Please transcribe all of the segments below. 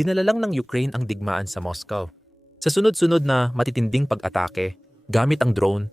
dinala lang ng Ukraine ang digmaan sa Moscow. Sa sunod-sunod na matitinding pag-atake gamit ang drone,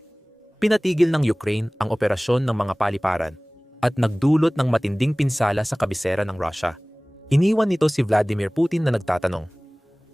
pinatigil ng Ukraine ang operasyon ng mga paliparan at nagdulot ng matinding pinsala sa kabisera ng Russia. Iniwan nito si Vladimir Putin na nagtatanong,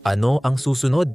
Ano ang susunod?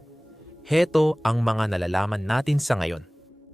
Heto ang mga nalalaman natin sa ngayon.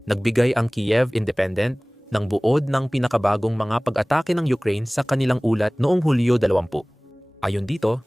Nagbigay ang Kiev Independent ng buod ng pinakabagong mga pag-atake ng Ukraine sa kanilang ulat noong Hulyo 20. Ayon dito,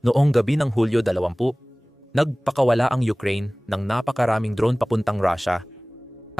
noong gabi ng Hulyo 20, nagpakawala ang Ukraine ng napakaraming drone papuntang Russia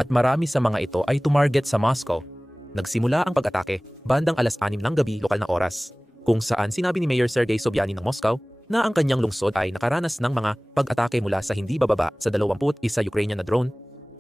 at marami sa mga ito ay tumarget sa Moscow. Nagsimula ang pag-atake bandang alas 6 ng gabi lokal na oras, kung saan sinabi ni Mayor Sergei Sobyanin ng Moscow na ang kanyang lungsod ay nakaranas ng mga pag-atake mula sa hindi bababa sa 21 Ukrainian na drone.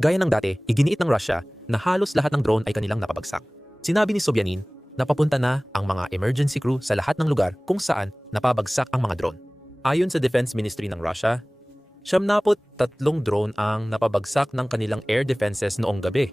Gaya ng dati, iginiit ng Russia na halos lahat ng drone ay kanilang napabagsak. Sinabi ni Sobyanin na papunta na ang mga emergency crew sa lahat ng lugar kung saan napabagsak ang mga drone. Ayon sa Defense Ministry ng Russia, siyamnapot tatlong drone ang napabagsak ng kanilang air defenses noong gabi.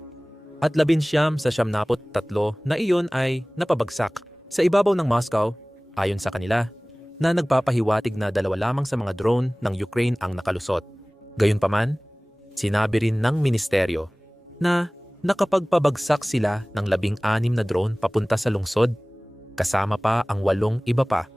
At labinsyam sa siyamnapot tatlo na iyon ay napabagsak sa ibabaw ng Moscow, ayon sa kanila, na nagpapahiwatig na dalawa lamang sa mga drone ng Ukraine ang nakalusot. Gayunpaman, sinabi rin ng ministeryo na nakapagpabagsak sila ng labing anim na drone papunta sa lungsod, kasama pa ang walong iba pa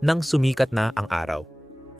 nang sumikat na ang araw.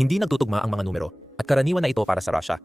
Hindi nagtutugma ang mga numero at karaniwan na ito para sa Russia.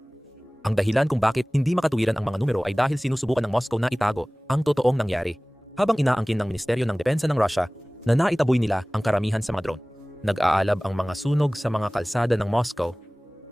Ang dahilan kung bakit hindi makatuwiran ang mga numero ay dahil sinusubukan ng Moscow na itago ang totoong nangyari. Habang inaangkin ng Ministeryo ng Depensa ng Russia na naitaboy nila ang karamihan sa mga drone. Nag-aalab ang mga sunog sa mga kalsada ng Moscow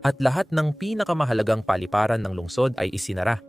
at lahat ng pinakamahalagang paliparan ng lungsod ay isinara.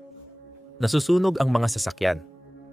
Nasusunog ang mga sasakyan.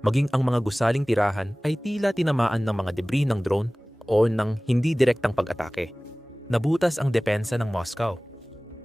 Maging ang mga gusaling tirahan ay tila tinamaan ng mga debris ng drone o ng hindi direktang pag-atake. Nabutas ang depensa ng Moscow.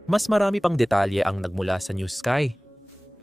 Mas marami pang detalye ang nagmula sa News Sky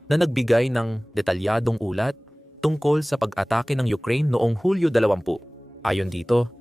na nagbigay ng detalyadong ulat tungkol sa pag-atake ng Ukraine noong Hulyo 20. Ayon dito,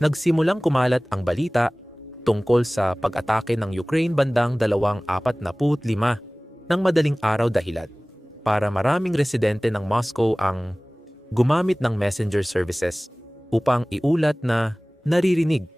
nagsimulang kumalat ang balita tungkol sa pag-atake ng Ukraine bandang 245 ng madaling araw dahilan para maraming residente ng Moscow ang gumamit ng messenger services upang iulat na naririnig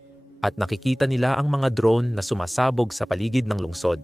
at nakikita nila ang mga drone na sumasabog sa paligid ng lungsod.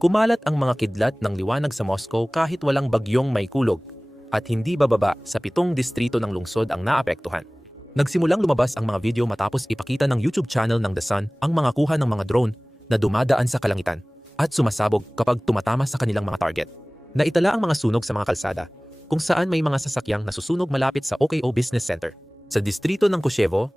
Kumalat ang mga kidlat ng liwanag sa Moscow kahit walang bagyong may kulog at hindi bababa sa pitong distrito ng lungsod ang naapektuhan. Nagsimulang lumabas ang mga video matapos ipakita ng YouTube channel ng The Sun ang mga kuha ng mga drone na dumadaan sa kalangitan at sumasabog kapag tumatama sa kanilang mga target. Naitala ang mga sunog sa mga kalsada kung saan may mga sasakyang nasusunog malapit sa OKO Business Center. Sa distrito ng Kushevo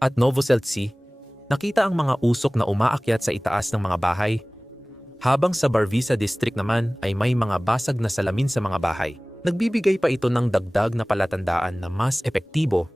at Novoseltsy, nakita ang mga usok na umaakyat sa itaas ng mga bahay habang sa Barvisa District naman ay may mga basag na salamin sa mga bahay. Nagbibigay pa ito ng dagdag na palatandaan na mas epektibo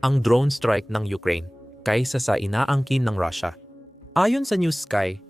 ang drone strike ng Ukraine kaysa sa inaangkin ng Russia. Ayon sa News Sky,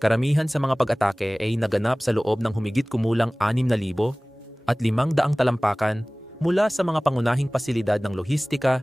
karamihan sa mga pag-atake ay naganap sa loob ng humigit kumulang 6,000 at 500 talampakan mula sa mga pangunahing pasilidad ng lohistika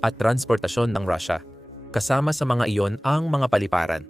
at transportasyon ng Russia. Kasama sa mga iyon ang mga paliparan.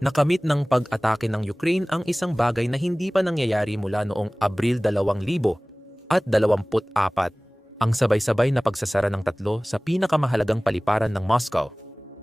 Nakamit ng pag-atake ng Ukraine ang isang bagay na hindi pa nangyayari mula noong Abril 2000 at 24 ang sabay-sabay na pagsasara ng tatlo sa pinakamahalagang paliparan ng Moscow.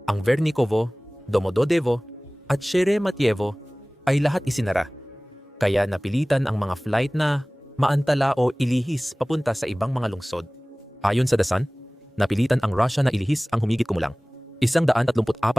Ang Vernikovo, Domododevo at Sheremetyevo ay lahat isinara. Kaya napilitan ang mga flight na maantala o ilihis papunta sa ibang mga lungsod. Ayon sa Sun, napilitan ang Russia na ilihis ang humigit kumulang. Isang daan at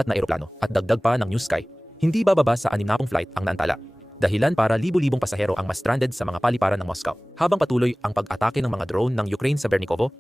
na eroplano at dagdag pa ng New Sky, hindi bababa sa 60 flight ang naantala. Dahilan para libu-libong pasahero ang mas stranded sa mga paliparan ng Moscow. Habang patuloy ang pag-atake ng mga drone ng Ukraine sa Vernikovo,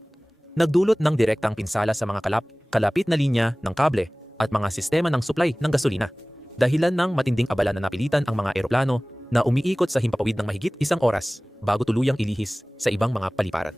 nagdulot ng direktang pinsala sa mga kalap, kalapit na linya ng kable at mga sistema ng supply ng gasolina. Dahilan ng matinding abala na napilitan ang mga eroplano na umiikot sa himpapawid ng mahigit isang oras bago tuluyang ilihis sa ibang mga paliparan.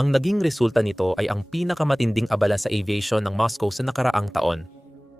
Ang naging resulta nito ay ang pinakamatinding abala sa aviation ng Moscow sa nakaraang taon.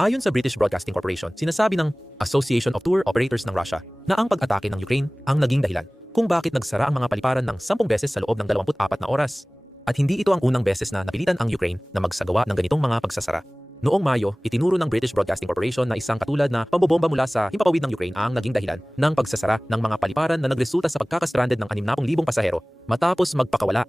Ayon sa British Broadcasting Corporation, sinasabi ng Association of Tour Operators ng Russia na ang pag-atake ng Ukraine ang naging dahilan kung bakit nagsara ang mga paliparan ng 10 beses sa loob ng 24 na oras. At hindi ito ang unang beses na napilitan ang Ukraine na magsagawa ng ganitong mga pagsasara. Noong Mayo, itinuro ng British Broadcasting Corporation na isang katulad na pambobomba mula sa himpapawid ng Ukraine ang naging dahilan ng pagsasara ng mga paliparan na nagresulta sa pagkakastranded ng 60,000 pasahero matapos magpakawala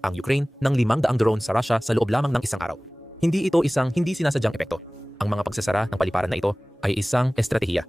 ang Ukraine ng 500 drone sa Russia sa loob lamang ng isang araw. Hindi ito isang hindi sinasadyang epekto. Ang mga pagsasara ng paliparan na ito ay isang estratehiya.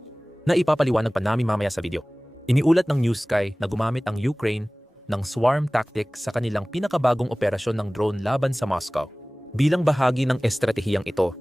na ipapaliwanag pa namin mamaya sa video. Iniulat ng News Sky na gumamit ang Ukraine ng swarm tactic sa kanilang pinakabagong operasyon ng drone laban sa Moscow. Bilang bahagi ng estratehiyang ito,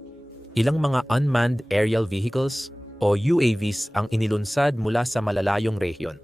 ilang mga unmanned aerial vehicles o UAVs ang inilunsad mula sa malalayong rehiyon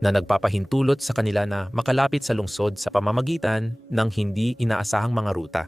na nagpapahintulot sa kanila na makalapit sa lungsod sa pamamagitan ng hindi inaasahang mga ruta.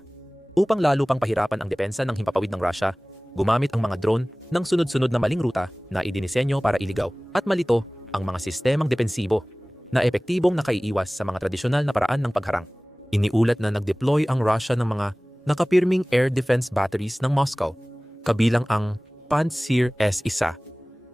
Upang lalo pang pahirapan ang depensa ng himpapawid ng Russia, gumamit ang mga drone ng sunod-sunod na maling ruta na idinisenyo para iligaw at malito ang mga sistemang depensibo na epektibong nakaiiwas sa mga tradisyonal na paraan ng pagharang. Iniulat na nag-deploy ang Russia ng mga nakapirming air defense batteries ng Moscow, kabilang ang Pantsir S-1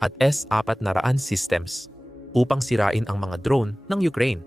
at S-400 systems upang sirain ang mga drone ng Ukraine.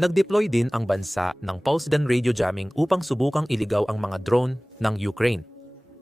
Nag-deploy din ang bansa ng pulse-dan radio jamming upang subukang iligaw ang mga drone ng Ukraine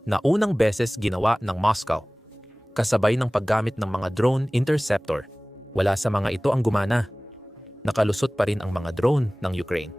na unang beses ginawa ng Moscow, kasabay ng paggamit ng mga drone interceptor. Wala sa mga ito ang gumana. Nakalusot pa rin ang mga drone ng Ukraine.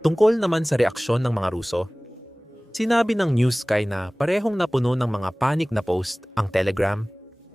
Tungkol naman sa reaksyon ng mga Ruso, sinabi ng News Sky na parehong napuno ng mga panic na post ang Telegram,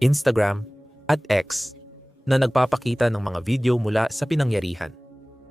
Instagram, at X na nagpapakita ng mga video mula sa pinangyarihan.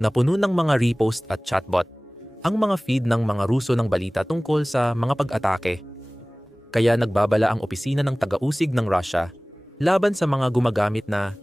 Napuno ng mga repost at chatbot ang mga feed ng mga Ruso ng balita tungkol sa mga pag-atake. Kaya nagbabala ang opisina ng taga-usig ng Russia laban sa mga gumagamit na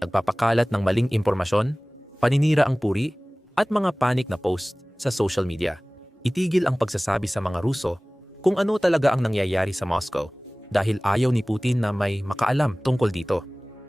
nagpapakalat ng maling impormasyon, paninira ang puri, at mga panic na post sa social media. Itigil ang pagsasabi sa mga Ruso kung ano talaga ang nangyayari sa Moscow dahil ayaw ni Putin na may makaalam tungkol dito.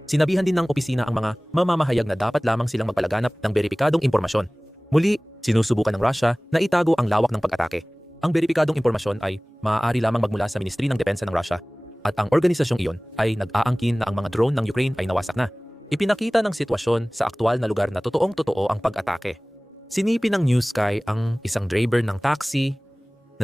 Sinabihan din ng opisina ang mga mamamahayag na dapat lamang silang magpalaganap ng beripikadong impormasyon. Muli, sinusubukan ng Russia na itago ang lawak ng pag-atake. Ang beripikadong impormasyon ay maaari lamang magmula sa Ministry ng Depensa ng Russia at ang organisasyong iyon ay nag-aangkin na ang mga drone ng Ukraine ay nawasak na. Ipinakita ng sitwasyon sa aktwal na lugar na totoong totoo ang pag-atake. Sinipi ng News Sky ang isang driver ng taxi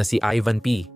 na si Ivan P.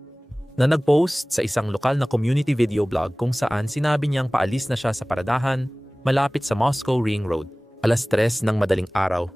na nag-post sa isang lokal na community video blog kung saan sinabi niyang paalis na siya sa paradahan malapit sa Moscow Ring Road. Alas 3 ng madaling araw.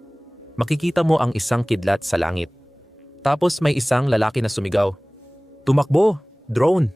Makikita mo ang isang kidlat sa langit. Tapos may isang lalaki na sumigaw. Tumakbo! Drone!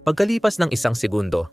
Pagkalipas ng isang segundo,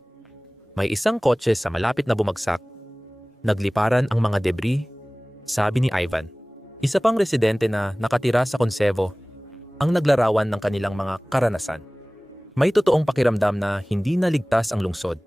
may isang kotse sa malapit na bumagsak. Nagliparan ang mga debris, sabi ni Ivan. Isa pang residente na nakatira sa konsevo ang naglarawan ng kanilang mga karanasan. May totoong pakiramdam na hindi naligtas ang lungsod.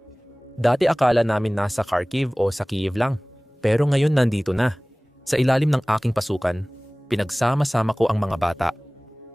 Dati akala namin nasa Kharkiv o sa Kiev lang, pero ngayon nandito na. Sa ilalim ng aking pasukan, pinagsama-sama ko ang mga bata.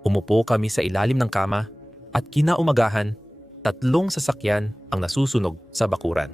Umupo kami sa ilalim ng kama at kinaumagahan, tatlong sasakyan ang nasusunog sa bakuran.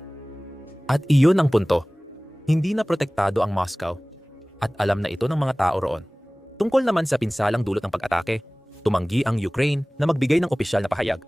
At iyon ang punto. Hindi na protektado ang Moscow at alam na ito ng mga tao roon. Tungkol naman sa pinsalang dulot ng pag-atake, tumanggi ang Ukraine na magbigay ng opisyal na pahayag.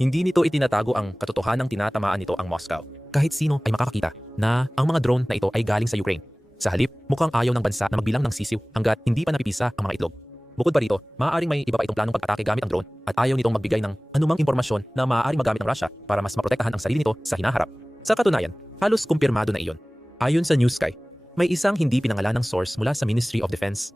Hindi nito itinatago ang katotohanang tinatamaan nito ang Moscow. Kahit sino ay makakakita na ang mga drone na ito ay galing sa Ukraine. Sa halip, mukhang ayaw ng bansa na magbilang ng sisiw hanggat hindi pa napipisa ang mga itlog. Bukod pa rito, maaaring may iba pa itong planong pag-atake gamit ang drone at ayaw nitong magbigay ng anumang impormasyon na maaaring magamit ng Russia para mas maprotektahan ang sarili nito sa hinaharap. Sa katunayan, halos kumpirmado na iyon. Ayon sa News Sky, may isang hindi pinangalanang source mula sa Ministry of Defense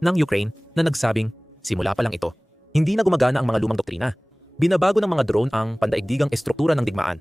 ng Ukraine na nagsabing, simula pa lang ito, hindi na gumagana ang mga lumang doktrina. Binabago ng mga drone ang pandaigdigang estruktura ng digmaan.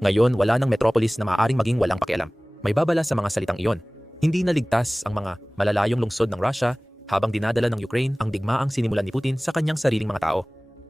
Ngayon, wala ng metropolis na maaaring maging walang pakialam. May babala sa mga salitang iyon. Hindi naligtas ang mga malalayong lungsod ng Russia habang dinadala ng Ukraine ang digmaang sinimulan ni Putin sa kanyang sariling mga tao.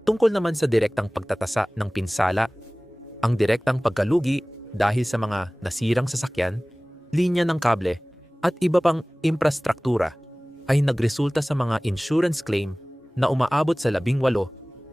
Tungkol naman sa direktang pagtatasa ng pinsala, ang direktang pagkalugi dahil sa mga nasirang sasakyan, linya ng kable at iba pang infrastruktura ay nagresulta sa mga insurance claim na umaabot sa 18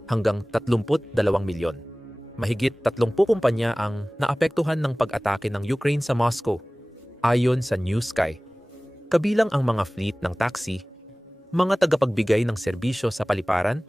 hanggang 32 milyon. Mahigit 30 kumpanya ang naapektuhan ng pag-atake ng Ukraine sa Moscow ayon sa News Sky. Kabilang ang mga fleet ng taxi, mga tagapagbigay ng serbisyo sa paliparan,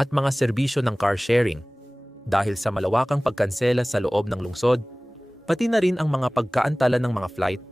at mga serbisyo ng car sharing dahil sa malawakang pagkansela sa loob ng lungsod, pati na rin ang mga pagkaantala ng mga flight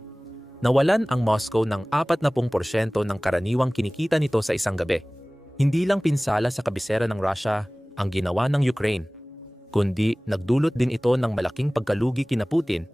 nawalan ang Moscow ng 40% ng karaniwang kinikita nito sa isang gabi. Hindi lang pinsala sa kabisera ng Russia ang ginawa ng Ukraine, kundi nagdulot din ito ng malaking pagkalugi kina Putin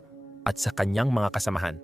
at sa kanyang mga kasamahan.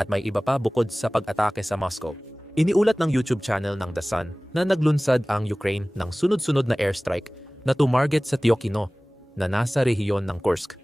At may iba pa bukod sa pag-atake sa Moscow. Iniulat ng YouTube channel ng The Sun na naglunsad ang Ukraine ng sunod-sunod na airstrike na tumarget sa Tiokino na nasa rehiyon ng Kursk.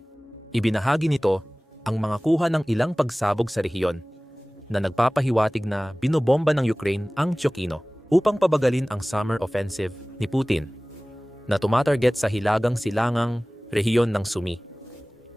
Ibinahagi nito ang mga kuha ng ilang pagsabog sa rehiyon na nagpapahiwatig na binobomba ng Ukraine ang Chokino upang pabagalin ang summer offensive ni Putin na tumatarget sa hilagang silangang rehiyon ng Sumi.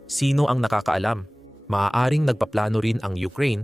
Sino ang nakakaalam? Maaaring nagpaplano rin ang Ukraine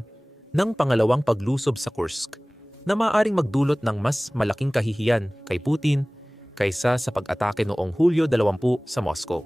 ng pangalawang paglusob sa Kursk na maaaring magdulot ng mas malaking kahihiyan kay Putin kaysa sa pag-atake noong Hulyo 20 sa Moscow.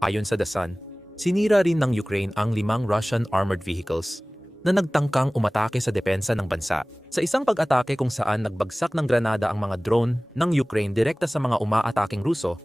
Ayon sa The Sun, sinira rin ng Ukraine ang limang Russian armored vehicles na nagtangkang umatake sa depensa ng bansa. Sa isang pag-atake kung saan nagbagsak ng granada ang mga drone ng Ukraine direkta sa mga umaataking Ruso,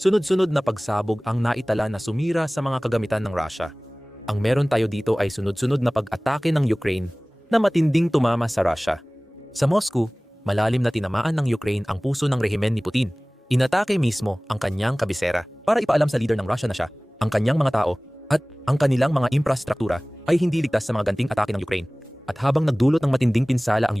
sunod-sunod na pagsabog ang naitala na sumira sa mga kagamitan ng Russia. Ang meron tayo dito ay sunod-sunod na pag-atake ng Ukraine na matinding tumama sa Russia. Sa Moscow, malalim na tinamaan ng Ukraine ang puso ng rehimen ni Putin. Inatake mismo ang kanyang kabisera para ipaalam sa leader ng Russia na siya, ang kanyang mga tao at ang kanilang mga infrastruktura ay hindi ligtas sa mga ganting atake ng Ukraine. At habang nagdulot ng matinding pinsala ang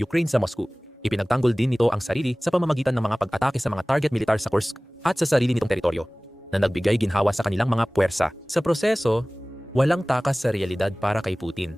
Ukraine sa Moscow, ipinagtanggol din nito ang sarili sa pamamagitan ng mga pag-atake sa mga target militar sa Kursk at sa sarili nitong teritoryo na nagbigay ginhawa sa kanilang mga puwersa. Sa proseso, walang takas sa realidad para kay Putin.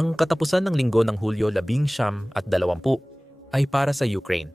Ang katapusan ng linggo ng Hulyo 19 at 20 ay para sa Ukraine.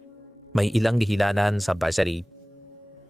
May ilang gihilanan sa Basari.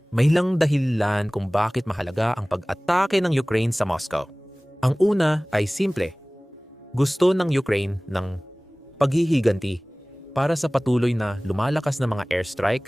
May ilang dahilan kung bakit mahalaga ang pag-atake ng Ukraine sa Moscow. Ang una ay simple. Gusto ng Ukraine ng paghihiganti para sa patuloy na lumalakas na mga airstrike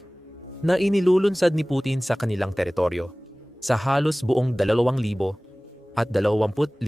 na inilulunsad ni Putin sa kanilang teritoryo sa halos buong 2,000 at 25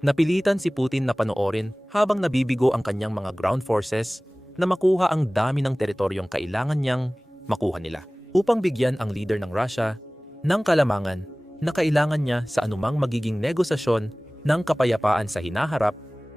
napilitan si Putin na panoorin habang nabibigo ang kanyang mga ground forces na makuha ang dami ng teritoryong kailangan niyang makuha nila upang bigyan ang leader ng Russia ng kalamangan na kailangan niya sa anumang magiging negosasyon ng kapayapaan sa hinaharap,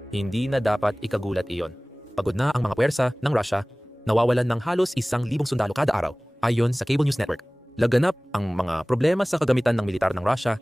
hindi na dapat ikagulat iyon. Pagod na ang mga puwersa ng Russia, nawawalan ng halos isang libong sundalo kada araw ayon sa Cable News Network. Laganap ang mga problema sa kagamitan ng militar ng Russia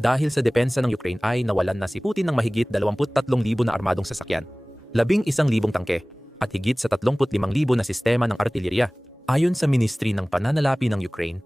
dahil sa depensa ng Ukraine ay nawalan na si Putin ng mahigit 23,000 na armadong sasakyan, 11,000 tangke at higit sa 35,000 na sistema ng artillerya. Ayon sa Ministry ng Pananalapi ng Ukraine,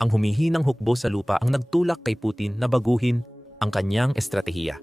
ang humihinang hukbo sa lupa ang nagtulak kay Putin na baguhin ang kanyang estratehiya.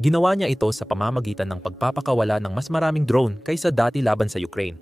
Ginawa niya ito sa pamamagitan ng pagpapakawala ng mas maraming drone kaysa dati laban sa Ukraine.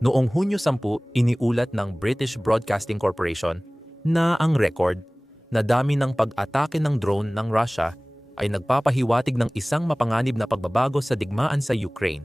Noong Hunyo 10, iniulat ng British Broadcasting Corporation na ang record na dami ng pag-atake ng drone ng Russia ay nagpapahiwatig ng isang mapanganib na pagbabago sa digmaan sa Ukraine.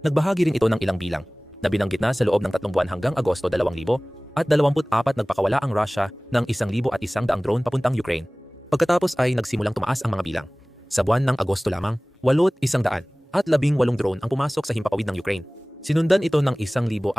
Nagbahagi rin ito ng ilang bilang na binanggit na sa loob ng tatlong buwan hanggang Agosto 2000 at 24 nagpakawala ang Russia ng 1,100 drone papuntang Ukraine. Pagkatapos ay nagsimulang tumaas ang mga bilang. Sa buwan ng Agosto lamang, 8 isang daan at 18 drone ang pumasok sa himpapawid ng Ukraine. Sinundan ito ng 1,400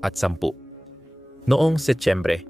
at 10. Noong Setyembre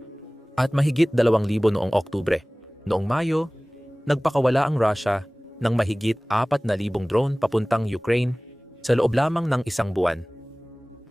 at mahigit 2,000 noong Oktubre. Noong Mayo, nagpakawala ang Russia ng mahigit 4,000 drone papuntang Ukraine sa loob lamang ng isang buwan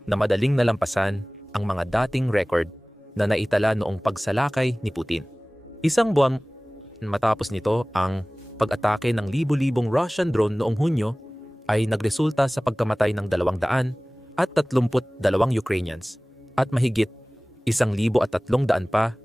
na madaling nalampasan ang mga dating record na naitala noong pagsalakay ni Putin. Isang buwan matapos nito ang pag-atake ng libu-libong Russian drone noong Hunyo ay nagresulta sa pagkamatay ng 200 at 32 Ukrainians at mahigit 1,300 pa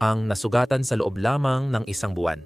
ang nasugatan sa loob lamang ng isang buwan.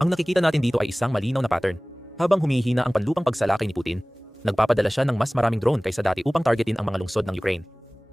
Ang nakikita natin dito ay isang malinaw na pattern. Habang humihina ang panlupang pagsalakay ni Putin, Nagpapadala siya ng mas maraming drone kaysa dati upang targetin ang mga lungsod ng Ukraine.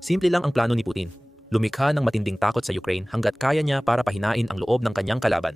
Simple lang ang plano ni Putin. Lumikha ng matinding takot sa Ukraine hanggat kaya niya para pahinain ang loob ng kanyang kalaban.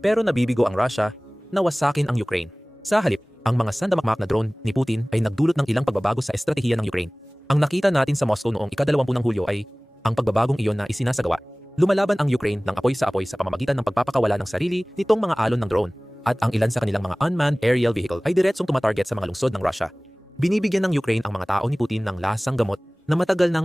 Pero nabibigo ang Russia na wasakin ang Ukraine. Sa halip, ang mga sandamakmak na drone ni Putin ay nagdulot ng ilang pagbabago sa estratehiya ng Ukraine. Ang nakita natin sa Moscow noong ikadalawampu ng Hulyo ay ang pagbabagong iyon na isinasagawa. Lumalaban ang Ukraine ng apoy sa apoy sa pamamagitan ng pagpapakawala ng sarili nitong mga alon ng drone at ang ilan sa kanilang mga unmanned aerial vehicle ay diretsong tumatarget sa mga lungsod ng Russia. Binibigyan ng Ukraine ang mga tao ni Putin ng lasang gamot na matagal nang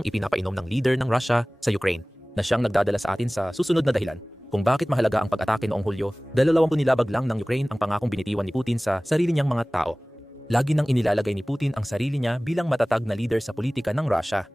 ipinapainom ng leader ng Russia sa Ukraine na siyang nagdadala sa atin sa susunod na dahilan kung bakit mahalaga ang pag-atake noong Hulyo, dalawampu nilabag lang ng Ukraine ang pangakong binitiwan ni Putin sa sarili niyang mga tao. Lagi nang inilalagay ni Putin ang sarili niya bilang matatag na leader sa politika ng Russia.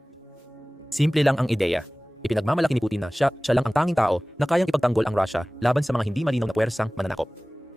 Simple lang ang ideya. Ipinagmamalaki ni Putin na siya, siya lang ang tanging tao na kayang ipagtanggol ang Russia laban sa mga hindi malinaw na puwersang mananakop.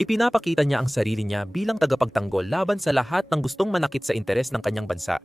Ipinapakita niya ang sarili niya bilang tagapagtanggol laban sa lahat ng gustong manakit sa interes ng kanyang bansa.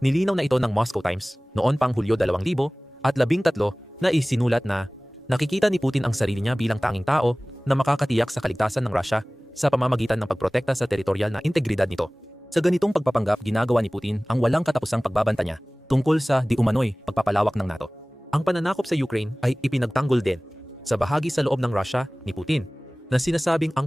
Nilinaw na ito ng Moscow Times noon pang Hulyo 2000 at 13 na isinulat na nakikita ni Putin ang sarili niya bilang tanging tao na makakatiyak sa kaligtasan ng Russia sa pamamagitan ng pagprotekta sa teritorial na integridad nito. Sa ganitong pagpapanggap, ginagawa ni Putin ang walang katapusang pagbabanta niya tungkol sa di umano'y pagpapalawak ng NATO. Ang pananakop sa Ukraine ay ipinagtanggol din sa bahagi sa loob ng Russia ni Putin na sinasabing ang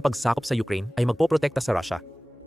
pagsakop sa Ukraine ay magpoprotekta sa Russia.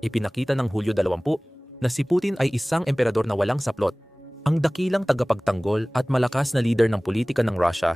Ipinakita ng Hulyo 20 na si Putin ay isang emperador na walang saplot. Ang dakilang tagapagtanggol at malakas na leader ng politika ng Russia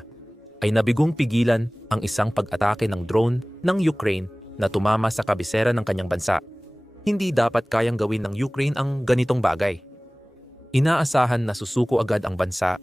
ay nabigong pigilan ang isang pag-atake ng drone ng Ukraine na tumama sa kabisera ng kanyang bansa. Hindi dapat kayang gawin ng Ukraine ang ganitong bagay. Inaasahan na susuko agad ang bansa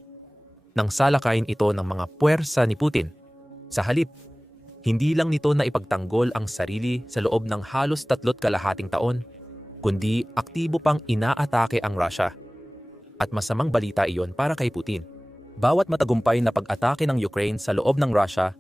nang salakayin ito ng mga puwersa ni Putin. Sa halip, hindi lang nito na ipagtanggol ang sarili sa loob ng halos tatlot kalahating taon, kundi aktibo pang inaatake ang Russia. At masamang balita iyon para kay Putin. Bawat matagumpay na pag-atake ng Ukraine sa loob ng Russia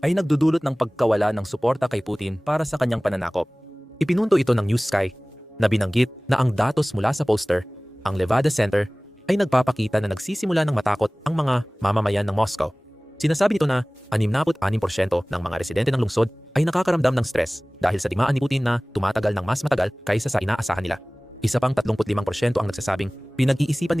ay nagdudulot ng pagkawala ng suporta kay Putin para sa kanyang pananakop. Ipinunto ito ng News Sky na binanggit na ang datos mula sa poster, ang Levada Center, ay nagpapakita na nagsisimula ng matakot ang mga mamamayan ng Moscow. Sinasabi nito na 66% ng mga residente ng lungsod ay nakakaramdam ng stress dahil sa digmaan ni Putin na tumatagal ng mas matagal kaysa sa inaasahan nila. Isa pang 35% ang nagsasabing pinag-iisipan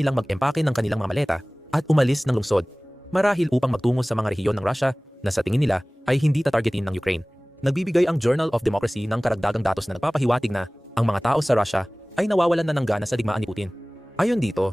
nilang mag-empake ng kanilang mga maleta at umalis ng lungsod marahil upang magtungo sa mga rehiyon ng Russia na sa tingin nila ay hindi tatargetin ng Ukraine. Nagbibigay ang Journal of Democracy ng karagdagang datos na nagpapahiwatig na ang mga tao sa Russia ay nawawalan na ng gana sa digmaan ni Putin. Ayon dito,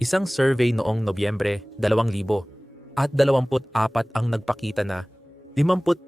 isang survey noong Nobyembre 2000 at 24 ang nagpakita na 57%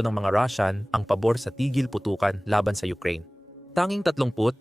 ng mga Russian ang pabor sa tigil putukan laban sa Ukraine. Tanging 35%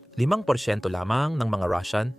lamang ng mga Russian,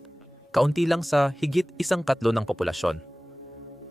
kaunti lang sa higit isang katlo ng populasyon,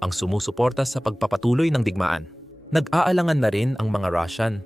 ang sumusuporta sa pagpapatuloy ng digmaan. Nag-aalangan na rin ang mga Russian.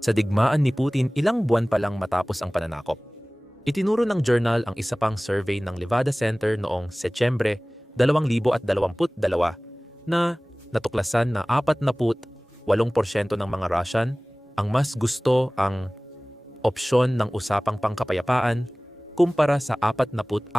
Sa digmaan ni Putin ilang buwan pa lang matapos ang pananakop. Itinuro ng journal ang isa pang survey ng Levada Center noong Setyembre 2022 na natuklasan na 48% ng mga Russian ang mas gusto ang opsyon ng usapang pangkapayapaan kumpara sa 44%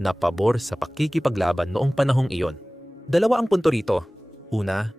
na pabor sa pakikipaglaban noong panahong iyon. Dalawa ang punto rito. Una,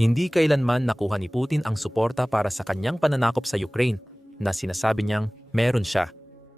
hindi kailanman nakuha ni Putin ang suporta para sa kanyang pananakop sa Ukraine na sinasabi niyang meron siya.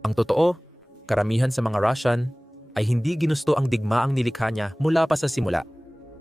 Ang totoo, karamihan sa mga Russian ay hindi ginusto ang digmaang nilikha niya mula pa sa simula.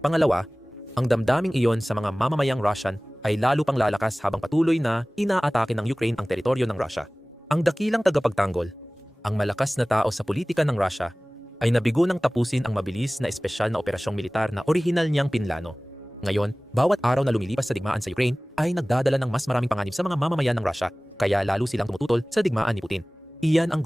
Pangalawa, ang damdaming iyon sa mga mamamayang Russian ay lalo pang lalakas habang patuloy na inaatake ng Ukraine ang teritoryo ng Russia. Ang dakilang tagapagtanggol, ang malakas na tao sa politika ng Russia, ay nabigo ng tapusin ang mabilis na espesyal na operasyong militar na orihinal niyang pinlano. Ngayon, bawat araw na lumilipas sa digmaan sa Ukraine ay nagdadala ng mas maraming panganib sa mga mamamayan ng Russia, kaya lalo silang tumututol sa digmaan ni Putin. Iyan ang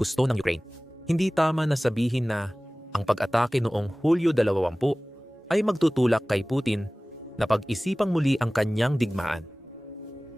gusto ng Ukraine. Hindi tama na sabihin na ang pag-atake noong Hulyo 20 ay magtutulak kay Putin na pag-isipang muli ang kanyang digmaan.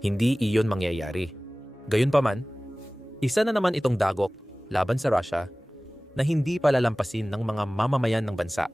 Hindi iyon mangyayari. Gayunpaman, isa na naman itong dagok laban sa Russia na hindi palalampasin ng mga mamamayan ng bansa.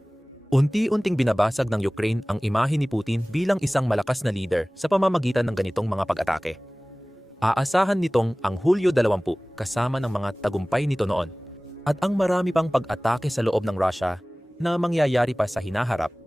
Unti-unting binabasag ng Ukraine ang imahe ni Putin bilang isang malakas na leader sa pamamagitan ng ganitong mga pag-atake. Aasahan nitong ang Hulyo 20 kasama ng mga tagumpay nito noon at ang marami pang pag-atake sa loob ng Russia na mangyayari pa sa hinaharap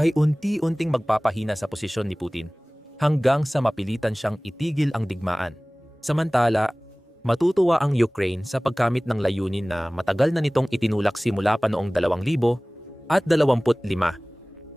ay unti-unting magpapahina sa posisyon ni Putin hanggang sa mapilitan siyang itigil ang digmaan. Samantala, matutuwa ang Ukraine sa pagkamit ng layunin na matagal na nitong itinulak simula pa noong 2000 at 25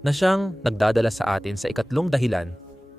na siyang nagdadala sa atin sa ikatlong dahilan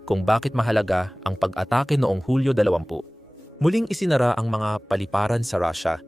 kung bakit mahalaga ang pag-atake noong Hulyo 20. Muling isinara ang mga paliparan sa Russia.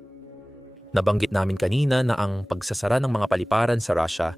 Nabanggit namin kanina na ang pagsasara ng mga paliparan sa Russia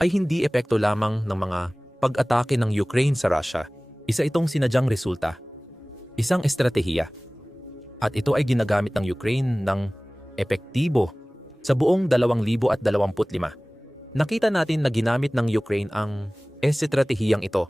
ay hindi epekto lamang ng mga pag-atake ng Ukraine sa Russia. Isa itong sinadyang resulta. Isang estratehiya. At ito ay ginagamit ng Ukraine ng epektibo sa buong 2025. Nakita natin na ginamit ng Ukraine ang estratehiyang ito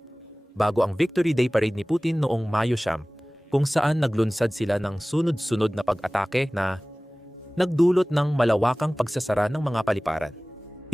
bago ang Victory Day Parade ni Putin noong Mayo siyam kung saan naglunsad sila ng sunod-sunod na pag-atake na nagdulot ng malawakang pagsasara ng mga paliparan.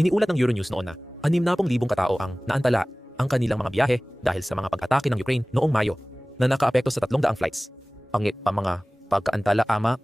Iniulat ng Euronews noon na 60,000 katao ang naantala ang kanilang mga biyahe dahil sa mga pag-atake ng Ukraine noong Mayo na nakaapekto sa 300 flights. Pangit pa mga pagkaantala ama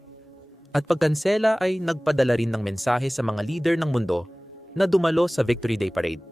at pagkansela ay nagpadala rin ng mensahe sa mga leader ng mundo na dumalo sa Victory Day Parade.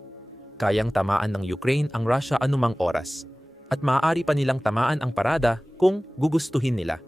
Kayang tamaan ng Ukraine ang Russia anumang oras at maaari pa nilang tamaan ang parada kung gugustuhin nila.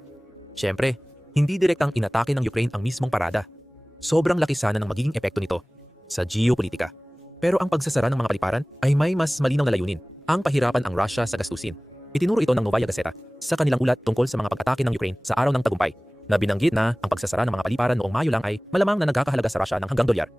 Siyempre, hindi direktang inatake ng Ukraine ang mismong parada. Sobrang laki sana ng magiging epekto nito sa geopolitika. Pero ang pagsasara ng mga paliparan ay may mas malinaw na layunin, ang pahirapan ang Russia sa gastusin. Itinuro ito ng Novaya Gazeta sa kanilang ulat tungkol sa mga pag-atake ng Ukraine sa araw ng tagumpay, na binanggit na ang pagsasara ng mga paliparan noong Mayo lang ay malamang na nagkakahalaga sa Russia ng hanggang dolyar.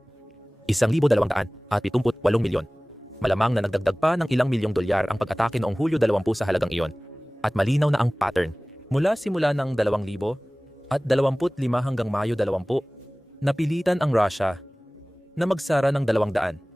Isang libo dalawang daan at 78 milyon. Malamang na nagdagdag pa ng ilang milyong dolyar ang pag-atake noong Hulyo 20 sa halagang iyon. At malinaw na ang pattern. Mula simula ng 2,000 at 25 hanggang Mayo 20, napilitan ang Russia na magsara ng 200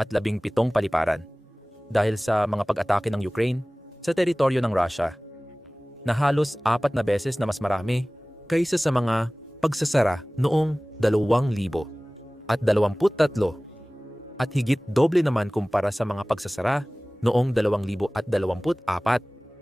at 17 paliparan dahil sa mga pag-atake ng Ukraine sa teritoryo ng Russia na halos apat na beses na mas marami kaysa sa mga pagsasara noong 2,000 at 23 at higit doble naman kumpara sa mga pagsasara noong 2024.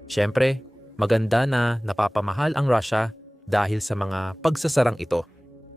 Siyempre, maganda na napapamahal ang Russia dahil sa mga pagsasarang ito.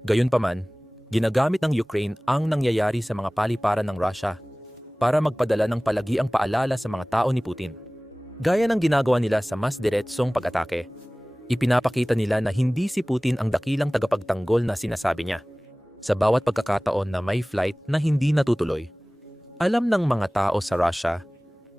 Gayunpaman, ginagamit ng Ukraine ang nangyayari sa mga paliparan ng Russia para magpadala ng palagiang paalala sa mga tao ni Putin. Gaya ng ginagawa nila sa mas diretsong pag-atake, ipinapakita nila na hindi si Putin ang dakilang tagapagtanggol na sinasabi niya. Sa bawat pagkakataon na may flight na hindi natutuloy, alam ng mga tao sa Russia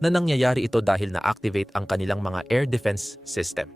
na nangyayari ito dahil na-activate ang kanilang mga air defense system.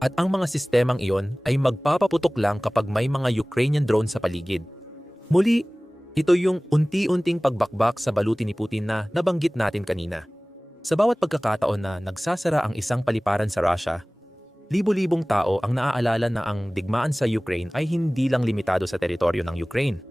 At ang mga sistemang iyon ay magpapaputok lang kapag may mga Ukrainian drone sa paligid. Muli, ito yung unti-unting pagbakbak sa baluti ni Putin na nabanggit natin kanina. Sa bawat pagkakataon na nagsasara ang isang paliparan sa Russia, libo-libong tao ang naaalala na ang digmaan sa Ukraine ay hindi lang limitado sa teritoryo ng Ukraine.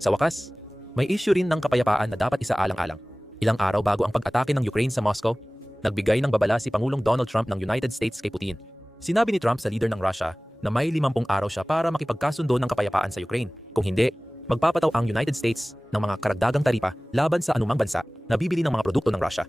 Sa wakas, may issue rin ng kapayapaan na dapat isaalang-alang. Ilang araw bago ang pag-atake ng Ukraine sa Moscow, nagbigay ng babala si Pangulong Donald Trump ng United States kay Putin. Sinabi ni Trump sa leader ng Russia na may 50 araw siya para makipagkasundo ng kapayapaan sa Ukraine. Kung hindi, magpapataw ang United States ng mga karagdagang taripa laban sa anumang bansa na bibili ng mga produkto ng Russia.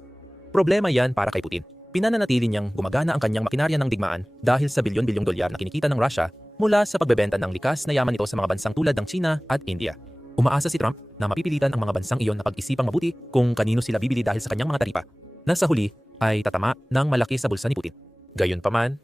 Problema yan para kay Putin. Pinananatili niyang gumagana ang kanyang makinarya ng digmaan dahil sa bilyon-bilyong dolyar na kinikita ng Russia mula sa pagbebenta ng likas na yaman nito sa mga bansang tulad ng China at India. Umaasa si Trump na mapipilitan ang mga bansang iyon na pag-isipang mabuti kung kanino sila bibili dahil sa kanyang mga taripa, na sa huli ay tatama ng malaki sa bulsa ni Putin. Gayunpaman,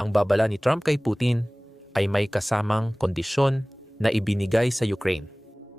ang babala ni Trump kay Putin ay may kasamang kondisyon na ibinigay sa Ukraine.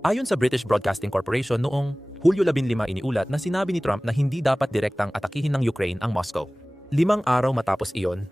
Ayon sa British Broadcasting Corporation noong Hulyo 15 iniulat na sinabi ni Trump na hindi dapat direktang atakihin ng Ukraine ang Moscow. Limang araw matapos iyon,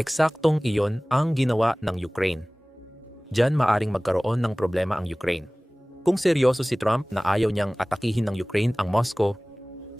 eksaktong iyon ang ginawa ng Ukraine. Diyan maaring magkaroon ng problema ang Ukraine. Kung seryoso si Trump na ayaw niyang atakihin ng Ukraine ang Moscow,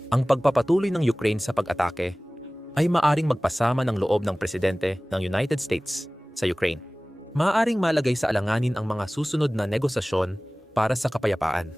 ang pagpapatuloy ng Ukraine sa pag-atake ay maaring magpasama ng loob ng presidente ng United States sa Ukraine. Maaring malagay sa alanganin ang mga susunod na negosasyon para sa kapayapaan.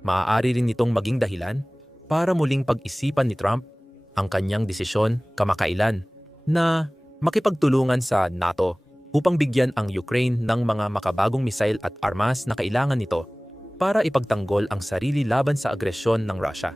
Maaari rin itong maging dahilan para muling pag-isipan ni Trump ang kanyang desisyon kamakailan na makipagtulungan sa NATO upang bigyan ang Ukraine ng mga makabagong misail at armas na kailangan nito para ipagtanggol ang sarili laban sa agresyon ng Russia.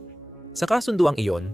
Sa kasunduang iyon,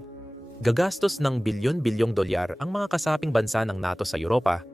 gagastos ng bilyon-bilyong dolyar ang mga kasaping bansa ng NATO sa Europa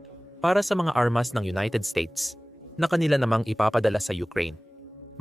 para sa mga armas ng United States na kanila namang ipapadala sa Ukraine.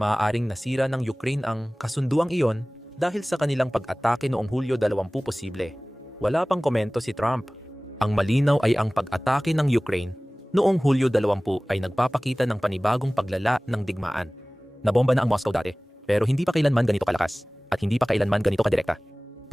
Maaaring nasira ng Ukraine ang kasunduang iyon dahil sa kanilang pag-atake noong Hulyo 20 posible. Wala pang komento si Trump. Ang malinaw ay ang pag-atake ng Ukraine noong Hulyo 20 ay nagpapakita ng panibagong paglala ng digmaan. Nabomba na ang Moscow dati, pero hindi pa kailanman ganito kalakas at hindi pa kailanman ganito kadirekta.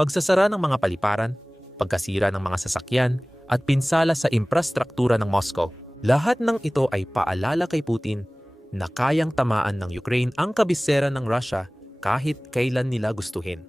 Pagsasara ng mga paliparan, pagkasira ng mga sasakyan, at pinsala sa infrastruktura ng Moscow, lahat ng ito ay paalala kay Putin na kayang tamaan ng Ukraine ang kabisera ng Russia kahit kailan nila gustuhin.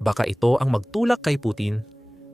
Baka ito ang magtulak kay Putin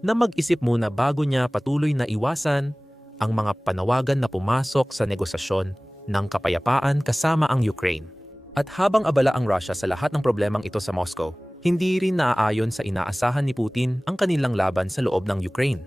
na mag-isip muna bago niya patuloy na iwasan ang mga panawagan na pumasok sa negosasyon ng kapayapaan kasama ang Ukraine. At habang abala ang Russia sa lahat ng problemang ito sa Moscow, hindi rin naaayon sa inaasahan ni Putin ang kanilang laban sa loob ng Ukraine.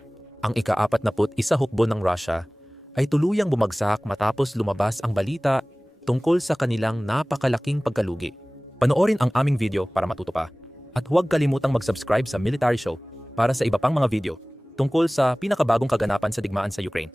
Ang ika-apat na put isa hukbo ng Russia ay tuluyang bumagsak matapos lumabas ang balita tungkol sa kanilang napakalaking pagkalugi. Panoorin ang aming video para matuto pa. At huwag kalimutang mag-subscribe sa Military Show para sa iba pang mga video tungkol sa pinakabagong kaganapan sa digmaan sa Ukraine.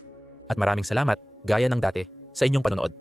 At maraming salamat, gaya ng dati, sa inyong panonood.